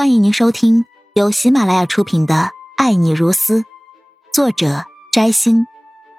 欢迎您收听由喜马拉雅出品的《爱你如斯》，作者摘星，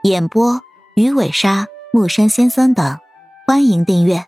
演播鱼尾鲨、木山先生等。欢迎订阅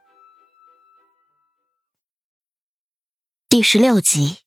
第十六集。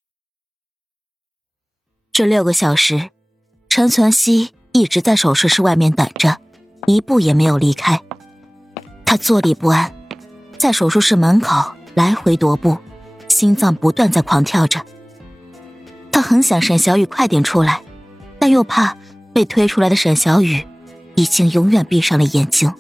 这六个小时，陈存希一直在手术室外面等着，一步也没有离开。他坐立不安，在手术室门口来回踱步，心脏不断在狂跳着。很想沈小雨快点出来，但又怕被推出来的沈小雨已经永远闭上了眼睛。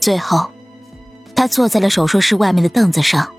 最后，他坐在了手术室外面的凳子上，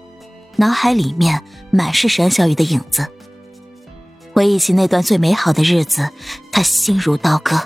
脑海里面满是沈小雨的影子。回忆起那段最美好的日子，他心如刀割。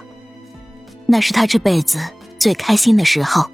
那是他这辈子最开心的时候，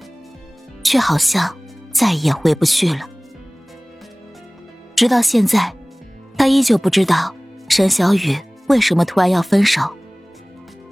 却好像再也回不去了。直到现在，他依旧不知道。沈小雨为什么突然要分手？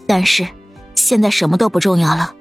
但是现在什么都不重要了，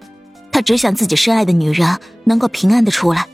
他只想自己深爱的女人能够平安的出来。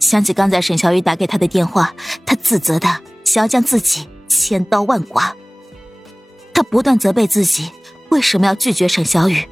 想起刚才沈小雨打给他的电话，他自责的想要将自己千刀万剐。他不断责备自己为什么要拒绝沈小雨。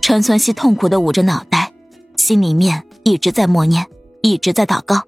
陈存希痛苦的捂着脑袋，心里面一直在默念，一直在祷告：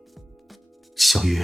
小雨。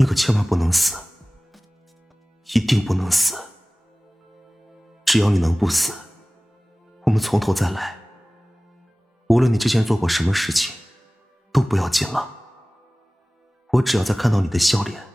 你可千万不能死，一定不能死。只要你能不死，我们从头再来。无论你之前做过什么事情，都不要紧了。我只要再看到你的笑脸，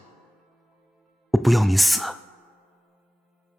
我不要你死。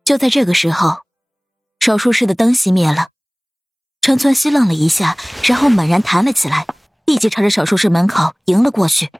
就在这个时候，手术室的灯熄灭了。陈存希愣了一下，然后猛然弹了起来，立即朝着手术室门口迎了过去。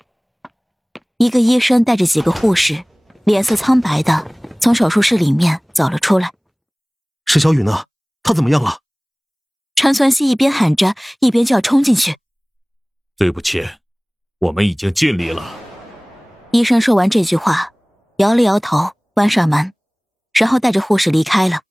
一个医生带着几个护士，脸色苍白的从手术室里面走了出来。沈小雨呢？她怎么样了？陈存希一边喊着，一边就要冲进去。对不起，我们已经尽力了。医生说完这句话，摇了摇头，关上门，然后带着护士离开了。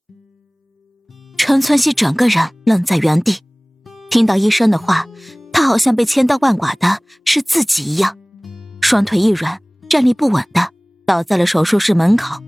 陈存希整个人愣在原地，听到医生的话，他好像被千刀万剐的是自己一样。双腿一软，站立不稳的倒在了手术室门口。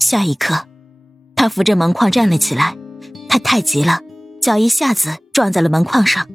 下一刻，他扶着门框站了起来。他太急了，脚一下子撞在了门框上，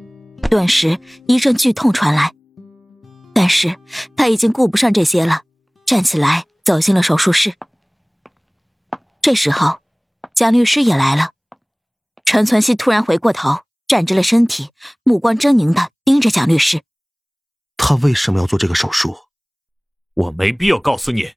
顿时一阵剧痛传来。但是他已经顾不上这些了，站起来走进了手术室。这时候，蒋律师也来了。陈存希突然回过头，站直了身体，目光狰狞的盯着蒋律师。他为什么要做这个手术？我没必要告诉你。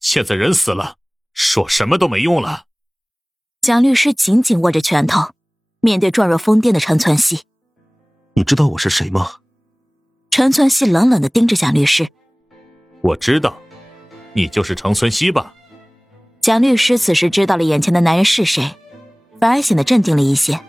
现在人死了，说什么都没用了。蒋律师紧紧握着拳头，面对状若疯癫的陈存希：“你知道我是谁吗？”陈存希冷冷的盯着蒋律师：“我知道，你就是程存希吧？”蒋律师此时知道了眼前的男人是谁，反而显得镇定了一些。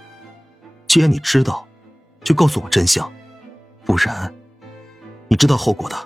既然你知道，就告诉我真相，不然。你知道后果的。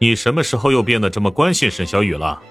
你什么时候又变得这么关心沈小雨了？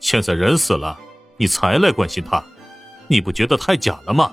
现在人死了，你才来关心他，你不觉得太假了吗？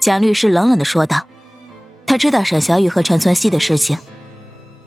蒋律师冷冷的说道。他知道沈小雨和陈存希的事情。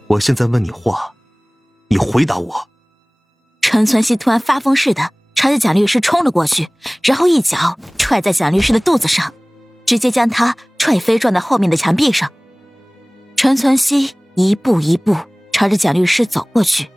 我现在问你话，你回答我。陈存希突然发疯似的朝着蒋律师冲了过去，然后一脚踹在蒋律师的肚子上，直接将他踹飞，撞在后面的墙壁上。陈存希。一步一步朝着蒋律师走过去，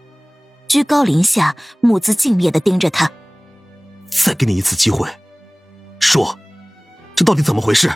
居高临下，目眦敬业的盯着他。再给你一次机会，说，这到底怎么回事？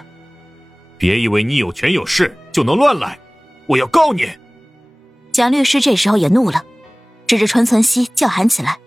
别以为你有权有势就能乱来，我要告你！蒋律师这时候也怒了，指着陈存希叫喊起来：“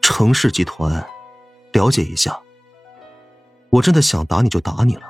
程氏集团，了解一下。我真的想打你就打你了，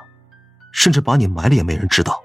甚至把你埋了也没人知道。”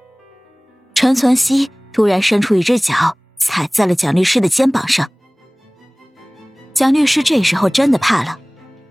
陈存希。突然伸出一只脚，踩在了蒋律师的肩膀上。蒋律师这时候真的怕了，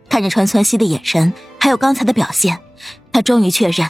看着陈存希的眼神，还有刚才的表现，他终于确认，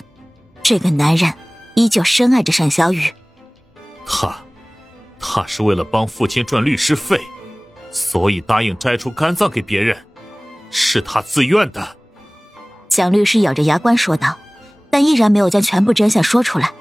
这个男人依旧深爱着沈小雨。他，他是为了帮父亲赚律师费，所以答应摘除肝脏给别人，是他自愿的。蒋律师咬着牙关说道，但依然没有将全部真相说出来。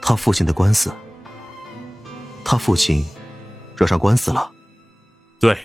他父亲的官司。他父亲惹上官司了。对，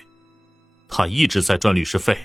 他一直在赚律师费，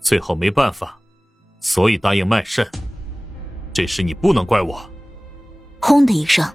最后没办法，所以答应卖肾。这事你不能怪我。轰的一声，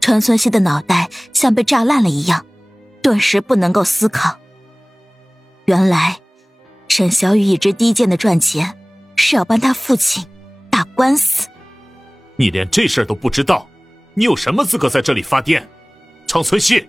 陈存希的脑袋像被炸烂了一样，顿时不能够思考。原来，沈小雨一直低贱的赚钱，是要帮他父亲打官司。你连这事儿都不知道，你有什么资格在这里发癫？程存希，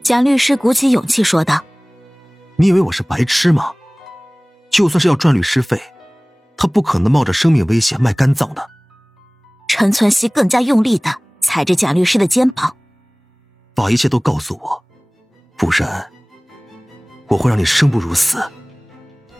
贾律师鼓起勇气说道：“你以为我是白痴吗？就算是要赚律师费，他不可能冒着生命危险卖肝脏的。”陈存希更加用力的踩着贾律师的肩膀，把一切都告诉我，不然我会让你生不如死。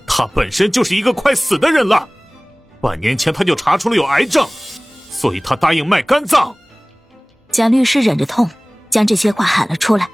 他本身就是一个快死的人了，半年前他就查出了有癌症，所以他答应卖肝脏。贾律师忍着痛，将这些话喊了出来。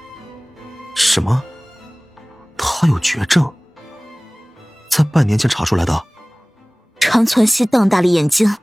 什么？他有绝症？在半年前查出来的？陈存希瞪大了眼睛。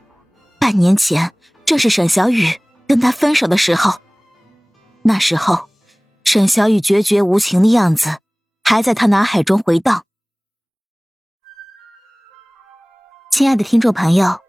半年前。正是沈小雨跟他分手的时候，那时候，沈小雨决绝无情的样子还在他脑海中回荡。亲爱的听众朋友，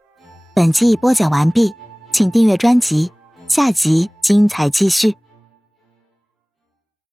本集已播讲完毕，请订阅专辑，下集精彩继续。